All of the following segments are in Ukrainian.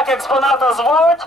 як експоната звуть?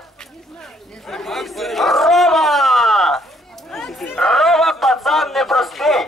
Рома! Рома пацан непростий.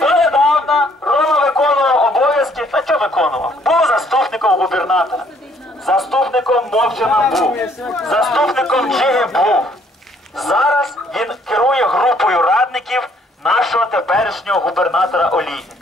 Донедавна Рома виконував обов'язки, та що виконував? Був заступником губернатора. Заступником Мовчина був. Заступником Джиги був. Зараз він керує групою радників нашого теперішнього губернатора Олійника.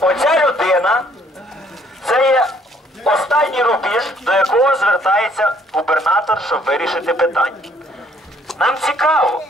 Оця людина це є останній рубіж, до якого звертається губернатор, щоб вирішити питання. Нам цікаво,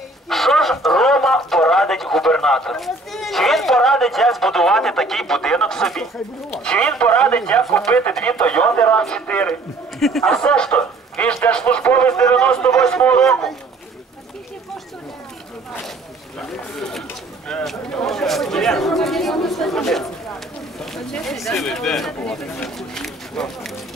що ж Рома порадить губернатору? Чи він порадить, як збудувати такий будинок собі? Чи він порадить, як купити дві Тойоти RAV4? А все ж то, він ж держслужбовець 98-го року.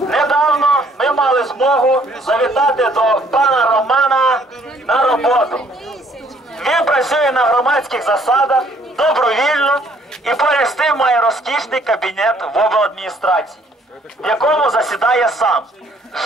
Недавно ми мали змогу завітати до пана Романа на роботу. Він працює на громадських засадах добровільно і поряд з тим має розкішний кабінет в обладміністрації, в якому засідає сам.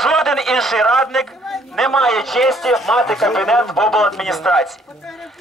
Жоден інший радник не має честі мати кабінет в обладміністрації.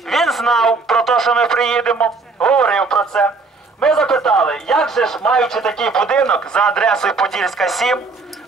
Він знав про те, що ми приїдемо, говорив про це. Ми запитали, як же ж, маючи такий будинок за адресою Подільська 7,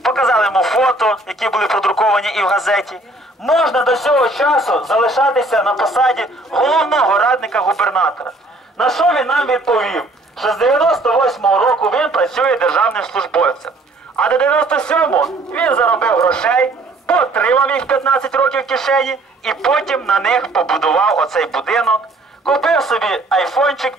показали йому фото, які були продруковані і в газеті. Можна до цього часу залишатися на посаді головного радника губернатора. На що він нам відповів? Що з 98-го року він працює державним службовцем. А до 97-го він заробив грошей, потримав їх 15 років в кишені і потім на них побудував оцей будинок, купив собі айфончик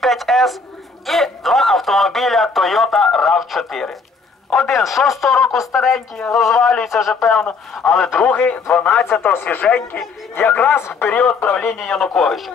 5S і два автомобіля Toyota RAV4. Один шостого року старенький, розвалюється вже певно, але другий 12-го свіженький, якраз в період правління Януковича.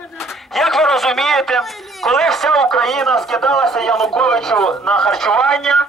Як ви розумієте, коли вся Україна скидалася Януковичу на харчування,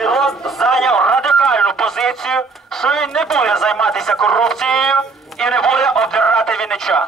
пан Аксельрод зайняв радикальну позицію, що він не буде займатися корупцією і не буде обдирати віничан.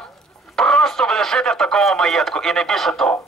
Просто буде жити в такому маєтку і не більше того.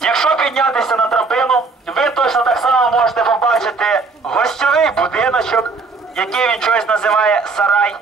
Якщо піднятися на драбину, ви точно так само можете побачити гостьовий будиночок, який він чогось називає сарай.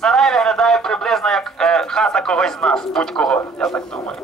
Сарай виглядає приблизно як е, хата когось з нас, будь-кого, я так думаю.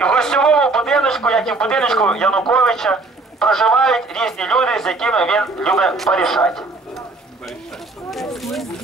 І в гостьовому будиночку, як і в будиночку Януковича, проживають різні люди, з якими він любить порішати.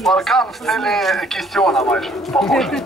Паркан в стилі Кістіона майже. Похоже.